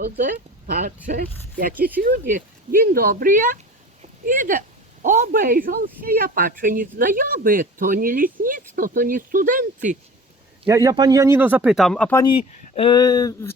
Chodzę, patrzę, jakieś ludzie. Dzień dobry, ja idę. Obejrzał się, ja patrzę, nieznajomy. To nie leśnictwo, to nie studenty. Ja, ja pani Janino zapytam, a pani e,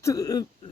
ty, e,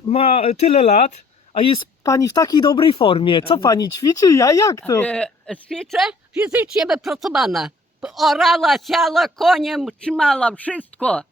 ma tyle lat, a jest pani w takiej dobrej formie. Co pani ćwiczy? Ja jak to? E, ćwiczę, fizycznie wypracowana. Orała, siała, koniem, trzymała wszystko.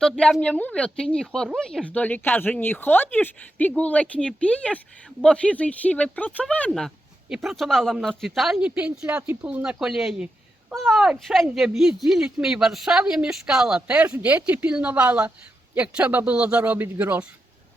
To dla mnie mówią, ty nie chorujesz, do lekarzy nie chodzisz, pigułek nie pijesz, bo fizycznie wypracowana. I pracowałam na szpitalni 5 lat i pół na kolei. Oj, wszędzie jeździliśmy i w Warszawie mieszkała, też dzieci pilnowała, jak trzeba było zarobić grosz.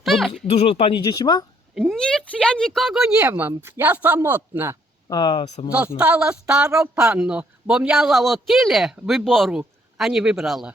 Bo du- dużo pani dzieci ma? Nic, ja nikogo nie mam, ja samotna. A, samotna. Została starą panną, bo miała o tyle wyboru, a nie wybrała.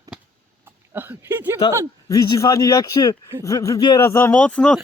Widzi Ta, pan? widzi pani jak się wy, wybiera za mocno?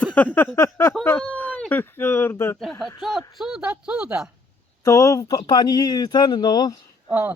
Oj, Kurde. co cuda, cuda. To pa, pani ten, no. O.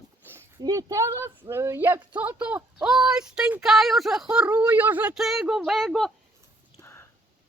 I teraz e, jak co to, oj, stękają, że chorują, że tego, wego.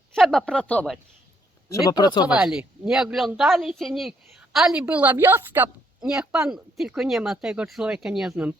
Trzeba pracować. Trzeba My pracować. pracowali, nie oglądali się nikt. Ale była wioska, niech pan, tylko nie ma tego człowieka, nie znam.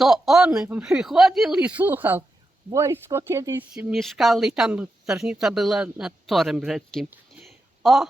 To on wychodził i słuchał. Wojsko kiedyś mieszkali, tam strażnica była nad Torem Brzeckim. O,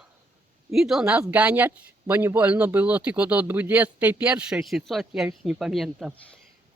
i do nas ganiać, bo nie wolno było tylko do 21 czy coś, ja już nie pamiętam.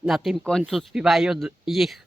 Na tym końcu śpiewają ich,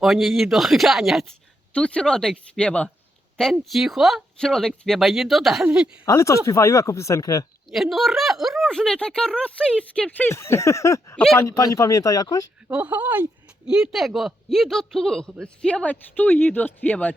oni idą ganiać. Tu środek śpiewa. Ten cicho, środek śpiewa, idą dalej. Ale co śpiewają jako piosenkę? No ra, różne, takie rosyjskie, wszystkie. A pani, pani pamięta jakoś? Oj, i tego, idą tu śpiewać, tu idą śpiewać.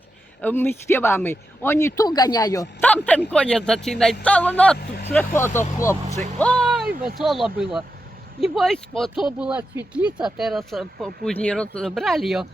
My śpiewamy. Oni tu ganiają, tamten koniec zaczynają, całą noc tu przechodzą chłopcy. Oj, wesoło było. I wojsko, to była świetlica, teraz e, po- później rozebrali ją.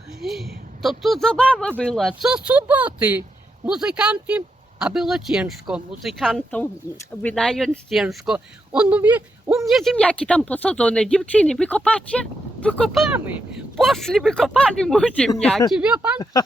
To tu zabawa była, co soboty. Muzykanty, a było ciężko, muzykantom wynająć ciężko. On mówi, u mnie ziemniaki tam posadzone, dziewczyny, wykopacie? Wykopamy. Poszli, wykopali mu ziemniaki, wie pan?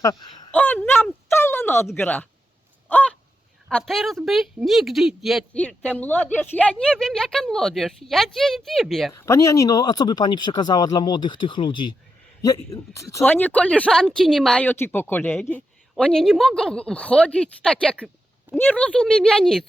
On nam całą noc gra. O, a teraz by nigdy dzieci, te młodzież, ja nie wiem jaka młodzież, ja nie wiem. Pani Janino, a co by pani przekazała dla młodych tych ludzi? Ja, co? Oni koleżanki nie mają, tylko kolegi. Oni nie mogą chodzić tak jak, nie rozumiem ja nic.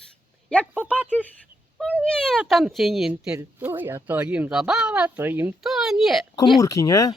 Jak popatrzysz, no nie, tam cię nie interesuje, to im zabawa, to im to, nie. Komórki, nie?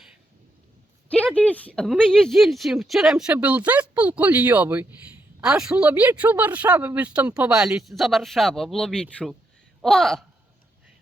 Kiedyś my jeździliśmy, wczoraj był zespół kolejowy, aż w Łowiczu Warszawy występowali, za Warszawą, w Łowiczu. O,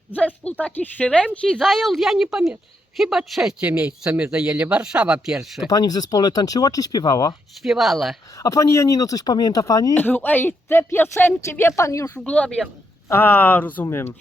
zespół taki szczeremki zajął, ja nie pamiętam, chyba trzecie miejsce my zajęli, Warszawa pierwsze. To pani w zespole tańczyła czy śpiewała? Śpiewała. A pani Janino, coś pamięta pani? Oj, te piosenki, wie pan, już w głowie. A, rozumiem.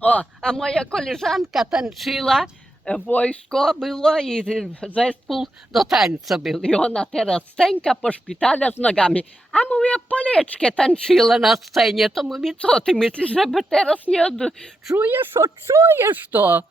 O, a moja koleżanka tańczyła, e, wojsko było i zespół do tańca był. I ona teraz stęka po szpitalu z nogami. A mówię, Poleczkę tańczyła na scenie. To mówi, co ty myślisz, żeby teraz nie od... czujesz? Odczujesz to.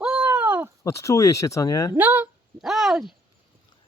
O, Odczuje się, co nie? no, a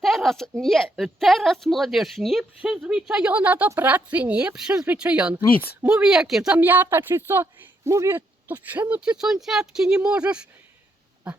teraz nie, teraz młodzież nie przyzwyczajona do pracy, nie przyzwyczajona. Nic. Mówi, jakie zamiata czy co. Mówię, to czemu ty sąsiadki nie możesz? A,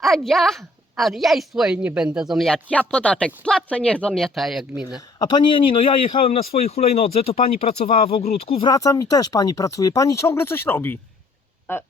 a ja, a ja i swoje nie będę zamiatać. Ja podatek płacę, niech zamiata jak gmina. A pani Janino, ja jechałem na swojej hulajnodze, to pani pracowała w ogródku, wracam i też pani pracuje. Pani ciągle coś robi.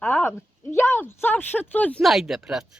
A, ja zawsze coś znajdę pracę.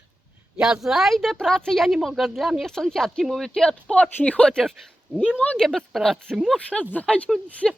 Ja znajdę pracę, ja nie mogę. Dla mnie sąsiadki mówią, ty odpocznij chociaż. Nie mogę bez pracy, muszę zająć się.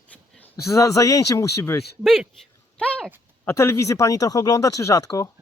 Za, zajęcie musi być. Być. Tak. A telewizję pani trochę ogląda, czy rzadko?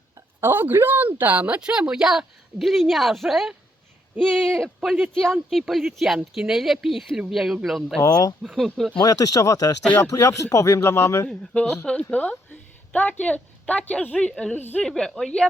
Oglądam, a czemu? Ja gliniarze i policjanty i policjantki. Najlepiej ich lubię oglądać. O, moja teściowa też, to ja, ja przypowiem dla mamy. No, no, takie, takie ży, żywe. Ja,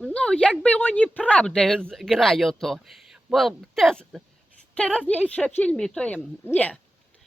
no, jakby oni prawdę grają to. Bo te teraźniejsze filmy to jem, nie.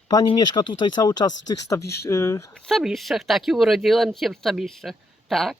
Pani mieszka tutaj cały czas w tych stawisz... Y, W Stawiszczach, tak, i urodziłam się w Stawiszczach. Tak,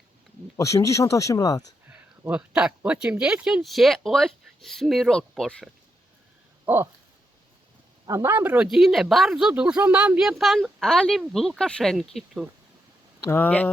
88 lat. o, tak, 88 rok poszedł. O, A mam rodzinę, bardzo dużo mam, wie pan, ale w Lukaszenki tu.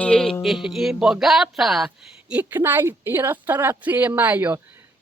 І, і, і богата, і кнай, і ресторації маю.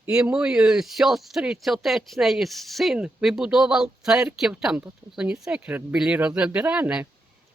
І мій сестри і син вибудував церків там, це не секрет, були розібрані.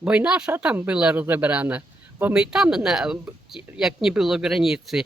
Бо і наша там була розібрана. Бо ми там, на, як не було границі,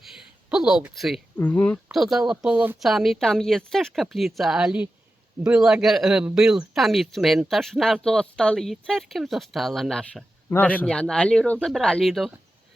половці. Угу. То за половцами там є теж капліця, але була, е, був там і цментаж наш зостав, і церків зостала наша. Drewniana, ale rozebrali do,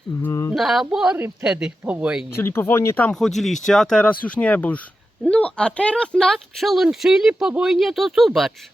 Mhm. na obory wtedy po wojnie. Czyli po wojnie tam chodziliście, a teraz już nie, bo już... No, a teraz nas przełączyli po wojnie do Zubacz.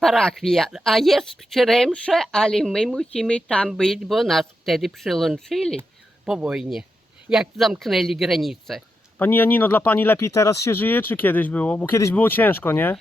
Parachwia. A jest Czeremsze, ale my musimy tam być, bo nas wtedy przełączyli po wojnie, jak zamknęli granicę. Pani Janino, dla pani lepiej teraz się żyje, czy kiedyś było? Bo kiedyś było ciężko, nie?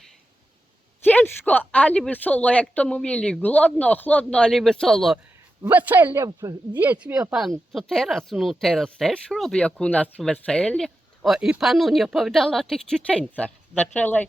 Ciężko, ale wesoło, jak to mówili, głodno, chłodno, ale wesoło. Wesele, gdzieś wie pan, to teraz, no teraz też robię, jak u nas wesele. O, i panu nie opowiadała o tych Czeczeńcach. Zaczęła,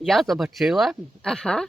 ja zobaczyła, aha,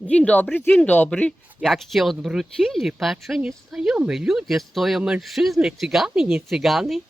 dzień dobry, dzień dobry. Jak się odwrócili, patrzę, nieznajomy, ludzie stoją, mężczyzny, cygany, nie cygany.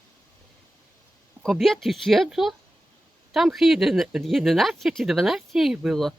Kobiety siedzą, tam chyba jeden- 11 czy 12 ich było.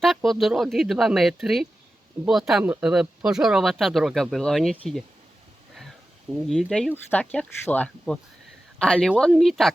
Tak od drogi dwa metry, bo tam e, pożarowa ta droga była, oni ci idę już tak jak szła. Bo, ale on mi tak,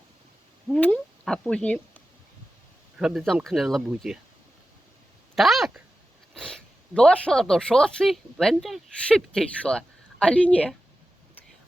mm, a później, żeby zamknęła buzię. Tak, doszła do szosy, będę szybciej szła, ale nie.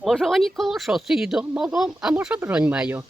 Może oni koło szosy idą, mogą, a może broń mają.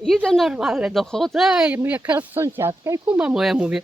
Idę normalnie, dochodzę, i jakaś sąsiadka i kuma moja mówi,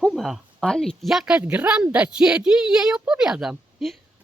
kuma, ale jakaś granda siedzi i jej opowiadam.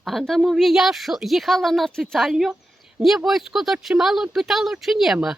A ona mówi, ja jechała na cycalnię, mnie wojsko zatrzymało pytało, czy nie ma.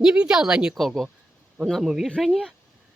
Nie widziała nikogo. Ona mówi, że nie.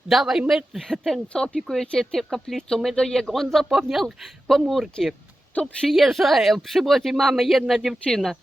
Dawaj, my, ten co opiekuje się tą kaplicą, my do jego, on zapomniał komórki. Tu przyjeżdża, przywozi mamy jedna dziewczyna.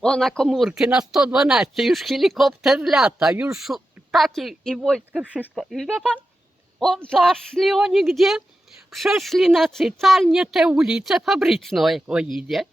Ona komórki na 112, już helikopter lata, już takie i wojsko wszystko. I wie pan, on zaszli oni gdzie? Przeszli na cycalnię tę ulicę fabryczną, jak idzie.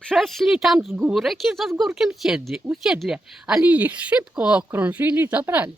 Przeszli tam z górek i za zgórkiem siedli, usiedli. Ale ich szybko okrążyli, zabrali.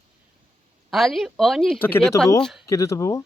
Ale oni, To kiedy to pan, było? Kiedy to było?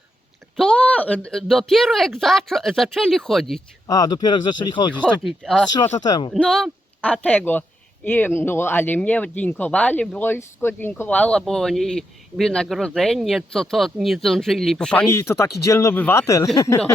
To e, dopiero jak zaczą, zaczęli chodzić. A, dopiero jak zaczęli chodzić. Chodzić a, trzy lata temu. no, a tego. I, no, ale mnie dziękowali, wojsko dziękowało, bo oni wynagrodzenie, co to nie zdążyli Bo pani to taki dzielny obywatel. No.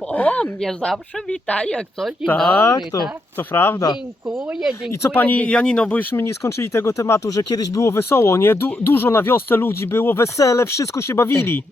O, mnie zawsze witają, jak coś tak, dobry, to, tak? to prawda. Dziękuję, dziękuję. I co pani Janino, bo już my nie skończyli tego tematu, że kiedyś było wesoło, nie? Du dużo na wiosce ludzi było, wesele, wszystko się bawili.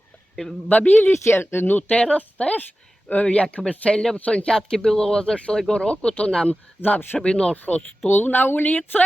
Bawili się, no teraz też, wesele w sąsiadki było zeszłego roku, to nam zawsze wynoszą stół na ulicę.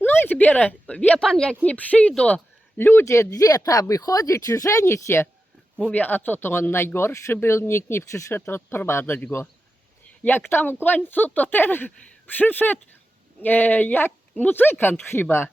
No i zbiera, wie pan, jak nie przyjdą ludzie gdzie tam wychodzić, żenić się. Mówię, a co to on najgorszy był, nikt nie przyszedł odprowadzać go. Jak tam w końcu, to ten przyszedł e, jak muzykant chyba.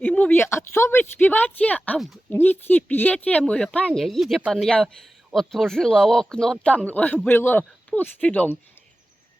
I mówię, a co wy śpiewacie, a nic nie pijecie? Ja mówię, panie, idzie pan, ja otworzyła okno, tam było pusty dom.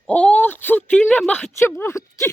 O, co tyle macie wódki?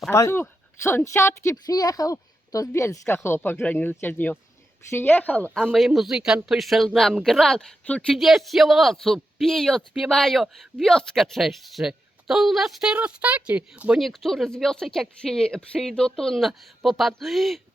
A A pan- tu sąsiadki przyjechał, to z Bielska chłopak żenił się z nią. Przyjechał, a mój muzykant przyszedł nam, grał, tu 30 osób, piją, śpiewają, wioska trzeszcze. To u nas teraz takie, bo niektóre z wiosek jak przyje, przyjdą, to na, popatrzą,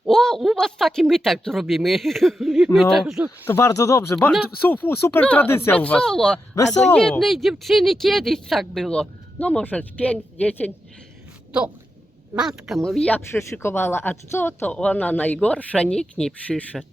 o, u was takie, my tak zrobimy. my No, tak zro- To bardzo dobrze. Ba No. su- super tradycja u was. wesoło. Wesoło. Do jednej dziewczyny kiedyś tak było, no może z pięć, dziesięć, to matka mówi, ja przyszykowała, a co to ona najgorsza, nikt nie przyszedł.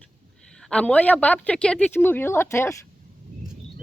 A moja babcia kiedyś mówiła też,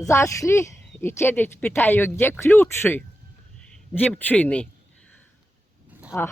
zaszli i kiedyś pytają, gdzie kluczy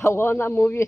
ona mówi,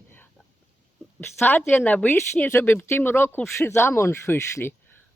w sadzie na wysznie, żeby w tym roku wszy za mąż wyszli.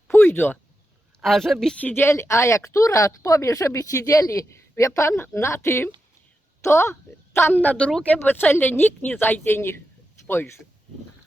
Pójdą. A żeby siedzieli, a jak która odpowie, żeby siedzieli, wie pan, na tym, to tam na drugie wesele nikt nie zajdzie, nie spojrzy.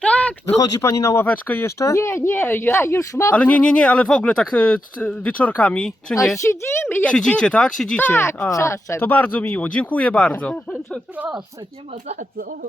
Tak, tu... Wychodzi pani na ławeczkę jeszcze? Nie, nie, ja już mam... Ale nie, nie, nie, ale w ogóle tak e, t- wieczorkami, czy A nie? siedzimy, jak Siedzicie, tak? Siedzicie. Tak, czasem. To bardzo miło, dziękuję bardzo. No proszę, nie ma za co.